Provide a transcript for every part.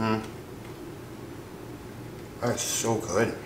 Mm-hmm. That's so good.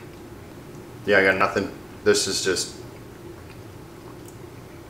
Yeah, I got nothing. This is just...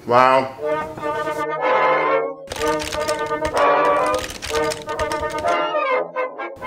Wow.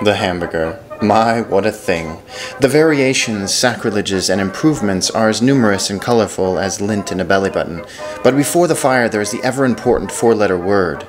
The hamburger. My, what a thing. The variations, sacrileges, and improvements are as numerous and colorful as lint in a belly button. But before the fire, there is the ever important four letter word.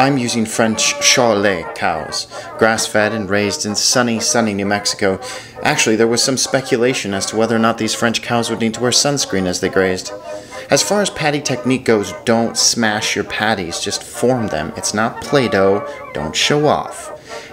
I'm using French Charolais cows, grass fed and raised in sunny, sunny New Mexico. Actually, there was some speculation as to whether or not these French cows would need to wear sunscreen as they grazed. As far as patty technique goes, don't smash your patties, just form them. It's not Play Doh, don't show off.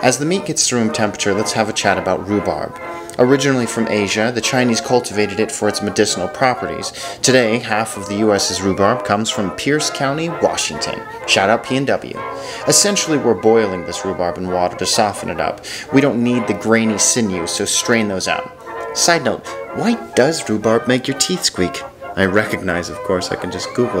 As the meat gets to room temperature, let's have a chat about rhubarb. Originally from Asia, the Chinese cultivated it for its medicinal properties. Today, half of the US's rhubarb comes from Pierce County, Washington. Shout out P&W. Essentially, we're boiling this rhubarb in water to soften it up. We don't need the grainy sinews, so strain those out. Side note, why does rhubarb make your teeth squeak? I recognize, of course, I can just Google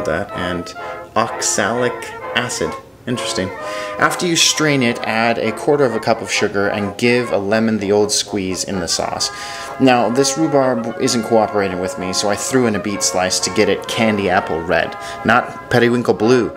that, and oxalic acid. Interesting. After you strain it, add a quarter of a cup of sugar and give a lemon the old squeeze in the sauce. Now, this rhubarb isn't cooperating with me, so I threw in a beet slice to get it candy apple red, not periwinkle blue.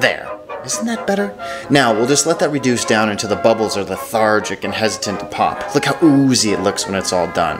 There. Isn't that better? Now, we'll just let that reduce down until the bubbles are lethargic and hesitant to pop. Look how oozy it looks when it's all done.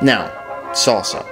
Now, salsa.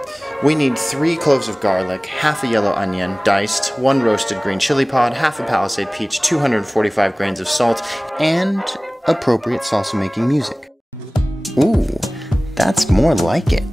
We need 3 cloves of garlic, half a yellow onion, diced, 1 roasted green chili pod, half a palisade peach, 245 grains of salt, and appropriate salsa making music. Ooh, that's more like it.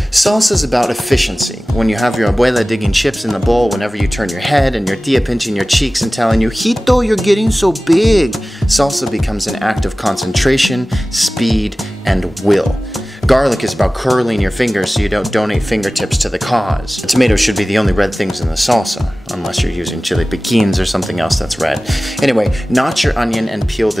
Salsa is about efficiency. When you have your abuela digging chips in the bowl whenever you turn your head and your tia pinching your cheeks and telling you, Hito, you're getting so big. Salsa becomes an act of concentration, speed, and will. Garlic is about curling your fingers so you don't donate fingertips to the cause. The tomatoes should be the only red things in the salsa, unless you're using chili piquins or something else that's red. Anyway, notch your onion and peel the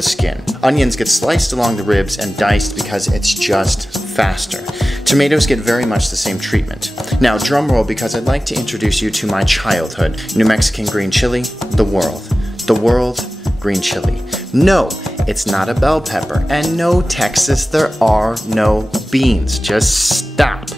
skin. Onions get sliced along the ribs and diced because it's just faster. Tomatoes get very much the same treatment. Now, drumroll because I'd like to introduce you to my childhood. New Mexican green chili, the world. The world, green chili. No, it's not a bell pepper. And no, Texas, there are no beans. Just stop.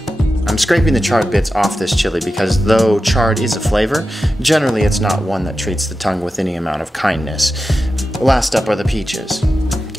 I'm scraping the charred bits off this chili because though charred is a flavor, generally it's not one that treats the tongue with any amount of kindness. Last up are the peaches.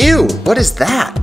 Ew, what is that?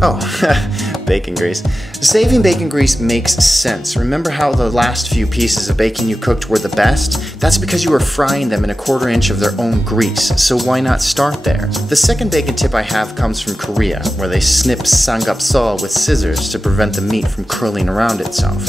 Oh, bacon grease. Saving bacon grease makes sense. Remember how the last few pieces of bacon you cooked were the best? That's because you were frying them in a quarter inch of their own grease, so why not start there? The second bacon tip I have comes from Korea, where they snip samgyeopsal with scissors to prevent the meat from curling around itself.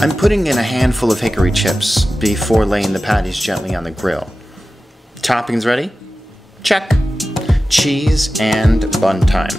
I'm putting in a handful of hickory chips before laying the patties gently on the grill. Toppings ready? Check. Cheese and bun time.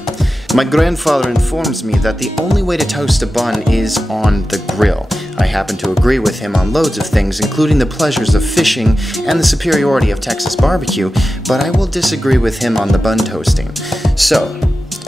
My grandfather informs me that the only way to toast a bun is on the grill. I happen to agree with him on loads of things, including the pleasures of fishing and the superiority of Texas barbecue, but I will disagree with him on the bun toasting. So,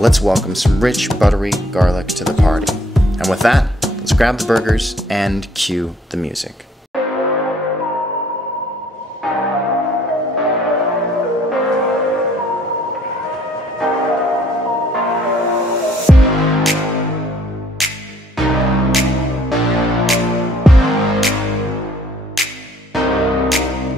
let's welcome some rich, buttery garlic to the party. And with that, let's grab the burgers and cue the music.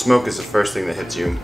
Smoke is the first thing that hits you.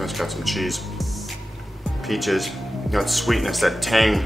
It's got some cheese, peaches, got sweetness, that tang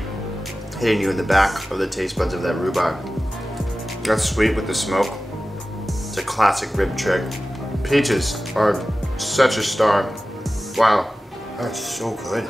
hitting you in the back of the taste buds of that rhubarb. That's sweet with the smoke. It's a classic rib trick. Peaches are such a star. Wow, that's so good.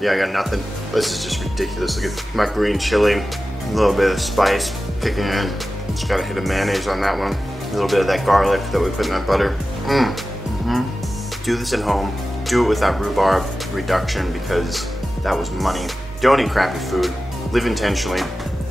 Yeah, I got nothing. This is just ridiculous. Look at my green chili, a little bit of spice kicking in. Just got a hit of mayonnaise on that one. Little bit of that garlic that we put in that butter. Mmm. Mm-hmm. Do this at home. Do it with that rhubarb reduction because that was money. Don't eat crappy food. Live intentionally.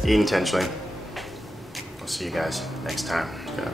Eat intentionally. I'll see you guys next time. Gonna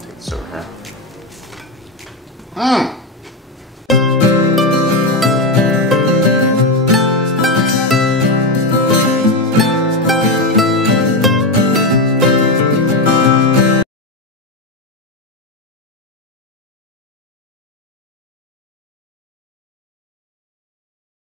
take this over here. Mmm.